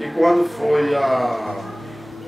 E quando foi há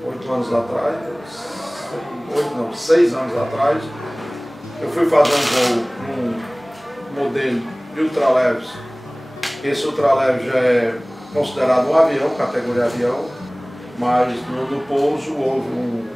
oito anos atrás, oito não, seis anos atrás, eu fui fazer um voo num modelo de ultraleves. Esse ultraleve já é considerado um avião, categoria avião, mas no, no pouso houve um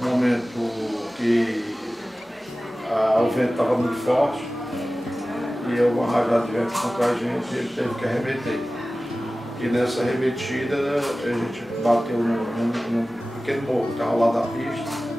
momento que a, o vento estava muito forte e houve uma rajada de vento contra a gente e ele teve que arremeter. E nessa arremetida a gente bateu num, num, num pequeno morro que estava lá da pista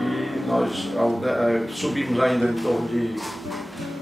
e nós ao, é, subimos ainda em torno de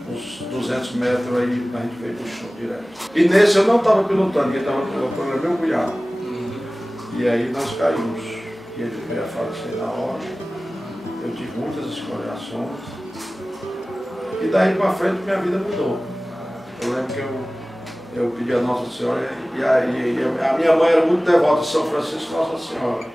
uns 200 metros aí, a gente veio do chão direto. E nesse eu não estava pilotando, quem estava pilotando meu cunhado. Uhum. E aí nós caímos. E ele veio a falecer na hora. Eu tive muitas escoriações. E daí para frente minha vida mudou. Eu lembro que eu, eu pedi a Nossa Senhora e, a, e a minha mãe era muito devota de São Francisco Nossa Senhora.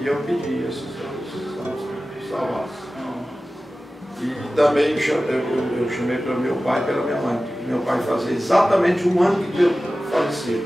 E eu pedi, se salvasse. E também eu, eu, chamei para meu pai e pela minha mãe. Meu pai fazia exatamente um ano que faleceu.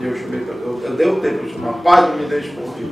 E eu chamei eu, eu dei o tempo de chamar, pai, não me deixe morrer.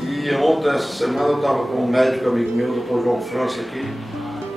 E ontem, essa semana, eu estava com um médico amigo meu, doutor João França aqui.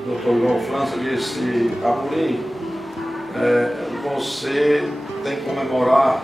Doutor João França disse, Amorim, é, você tem que comemorar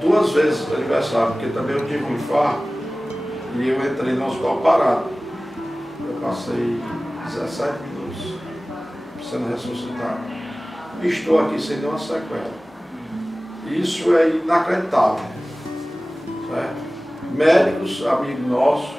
duas vezes o aniversário, porque também eu tive um infarto e eu entrei no hospital parado. Eu passei 17 minutos sendo ressuscitado. Estou aqui sem nenhuma sequela. Isso é inacreditável. Certo? Médicos, amigos nossos,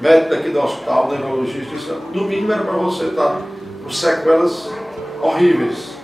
médico daqui do hospital, neurologista, no mínimo era para você estar com sequelas horríveis.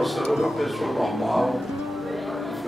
Você é uma pessoa normal,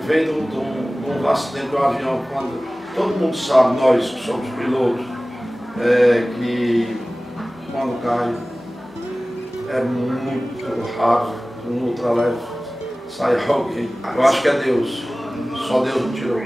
vem de um, de de um acidente do avião, quando todo mundo sabe, nós que somos pilotos, é, que quando cai é muito raro, um ultraleve sai alguém. Eu acho que é Deus, só Deus me tirou.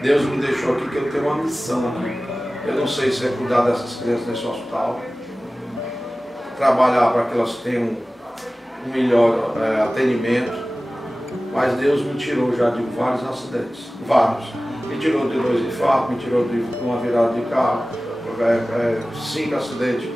Deus me deixou aqui que eu tenho uma missão aqui. Eu não sei se é cuidar dessas crianças nesse hospital, trabalhar para que elas tenham um melhor é, atendimento, mas Deus me tirou já de vários acidentes, vários. Me tirou de dois infartos, me tirou de uma virada de carro, é, é, cinco acidentes,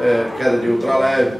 é, queda de ultraleve.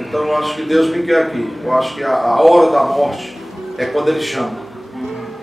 Então eu acho que Deus me quer aqui. Eu acho que a, a hora da morte é quando Ele chama.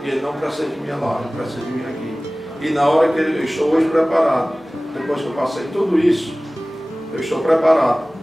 E Ele não precisa de mim lá, Ele precisa de mim aqui. E na hora que eu estou hoje preparado, depois que eu passei tudo isso, eu estou preparado.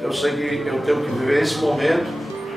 Eu sei que eu tenho que viver esse momento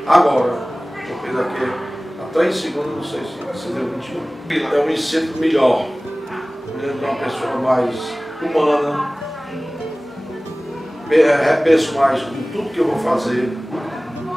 agora. Porque daqui a três segundos, não sei se, se deu 21. Eu me sinto melhor. Me sinto uma pessoa mais humana, repenso mais em tudo que eu vou fazer.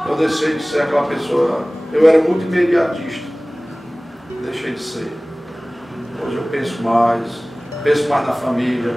Eu deixei de ser aquela pessoa, eu era muito imediatista, deixei de ser. Hoje eu penso mais, penso mais na família,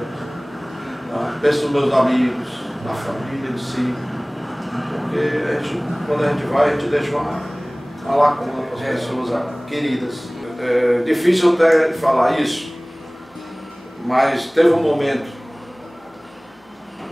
tá? penso nos meus amigos, na família em si. Porque a gente, quando a gente vai, a gente deixa uma, uma lacuna para as pessoas queridas. É difícil até falar isso, mas teve um momento,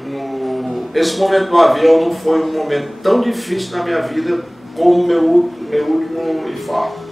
no, esse momento no avião não foi um momento tão difícil na minha vida como o meu, meu último infarto.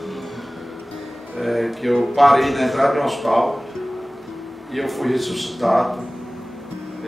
É, que eu parei na entrada do hospital e eu fui ressuscitado.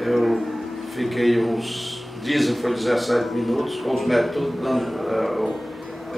Eu fiquei uns, dizem foi 17 minutos, com os médicos dando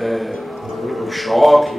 é, o, o, choque,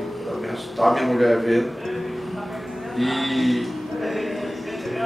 ressuscitar, minha mulher vendo. E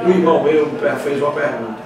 um irmão meu fez uma pergunta.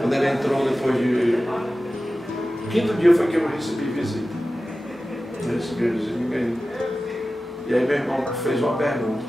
Quando ele entrou depois de. Quinto dia foi que eu recebi visita. Eu recebi visita ninguém. E aí meu irmão fez uma pergunta.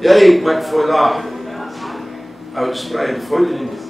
E aí, como é que foi lá? Aí eu disse para ele, foi lindo.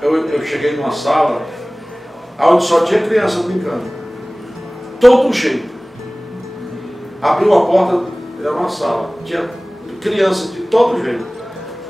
Eu, eu cheguei numa sala onde só tinha criança brincando. Todo jeito. Abriu a porta, era uma sala. Tinha criança de todo jeito.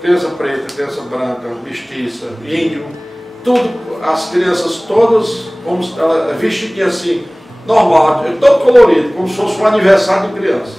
Criança preta, criança branca, mestiça, índio, tudo, as crianças todas, como ela vestidinha assim, normal, todo colorido, como se fosse um aniversário de criança.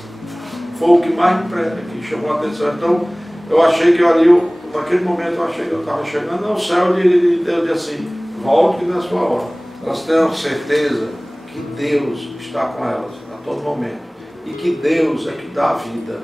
Foi o que mais me que chamou a atenção. Então, eu achei que ali, eu, naquele momento, eu estava chegando ao céu e Deus disse assim, volte não é sua hora. Elas tenham certeza que Deus está com elas a todo momento e que Deus é que dá a vida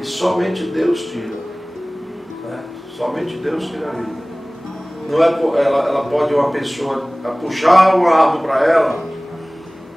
e somente Deus tira. Né? Somente Deus tira a vida. Não é, ela, ela pode uma pessoa puxar uma arma para ela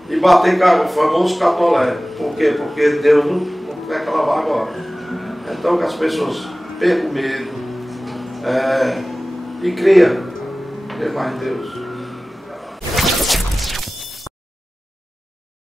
e bater com o famoso catolé. Por quê? Porque Deus não, não quer que ela vá agora. Então que as pessoas percam medo é, e cria ter mais Deus.